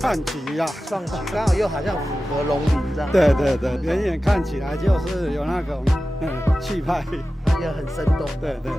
看起呀，看起刚好又好像符合龙鳞这样。对对对，远远看起来就是有那种气派，也很生动。对对。